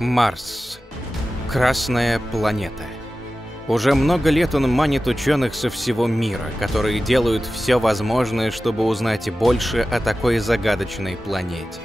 Марс. Красная планета. Уже много лет он манит ученых со всего мира, которые делают все возможное, чтобы узнать больше о такой загадочной планете.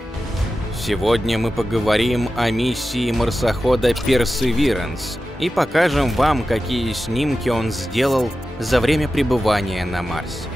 Сегодня мы поговорим о миссии марсохода Perseverance и покажем вам, какие снимки он сделал за время пребывания на Марсе.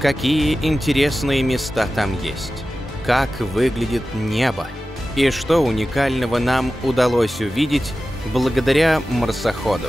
Какие интересные места там есть. Как выглядит небо и что уникального нам удалось увидеть благодаря марсоходу.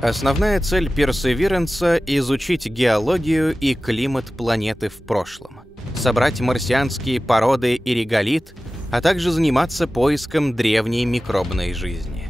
Основная цель Персеверенса — изучить геологию и климат планеты в прошлом, собрать марсианские породы и реголит, а также заниматься поиском древней микробной жизни.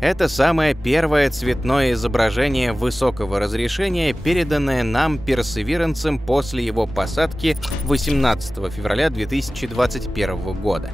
Это самое первое цветное изображение высокого разрешения, переданное нам персеверенцем после его посадки 18 февраля 2021 года.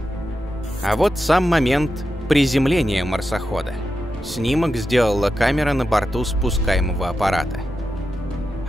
А вот сам момент приземления марсохода. Снимок сделала камера на борту спускаемого аппарата.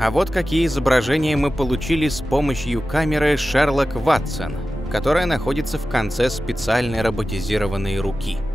А вот какие изображения мы получили с помощью камеры Шерлок Ватсон, которая находится в конце специальной роботизированной руки –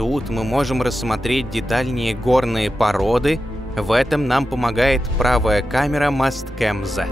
Тут мы можем рассмотреть детальнее горные породы, в этом нам помогает правая камера Mastcam Z.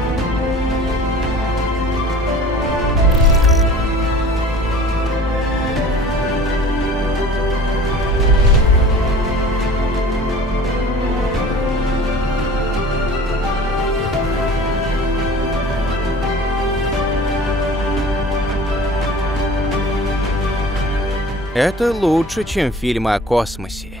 Это лучше, чем фильмы о космосе.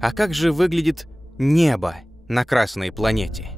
А как же выглядит небо на Красной планете?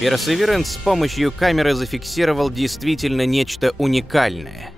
Персеверанс с помощью камеры зафиксировал действительно нечто уникальное.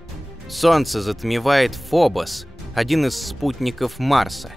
Солнце затмевает Фобос, один из спутников Марса.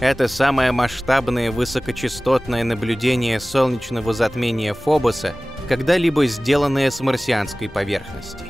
Это самое масштабное высокочастотное наблюдение солнечного затмения Фобоса, когда-либо сделанное с марсианской поверхности.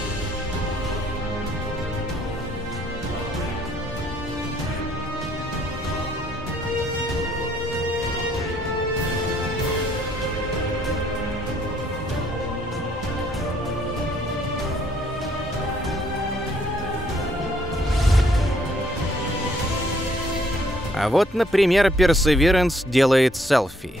А вот, например, Perseverance делает селфи.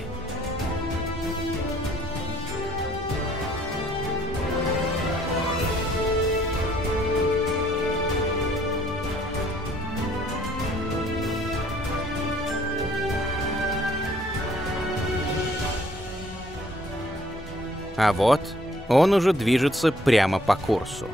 А вот он уже движется прямо по курсу.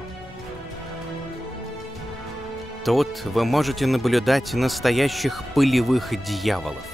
Тут вы можете наблюдать настоящих пылевых дьяволов.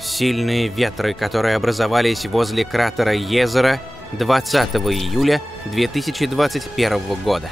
Сильные ветры, которые образовались возле кратера Езера 20 июля 2021 года.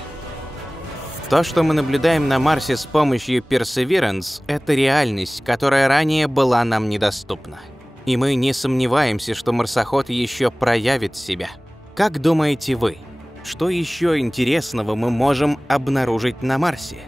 То, что мы наблюдаем на Марсе с помощью Perseverance, это реальность, которая ранее была нам недоступна. И мы не сомневаемся, что марсоход еще проявит себя. Как думаете вы, что еще интересного мы можем обнаружить на Марсе?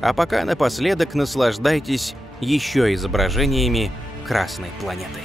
А пока напоследок наслаждайтесь еще изображениями Красной планеты.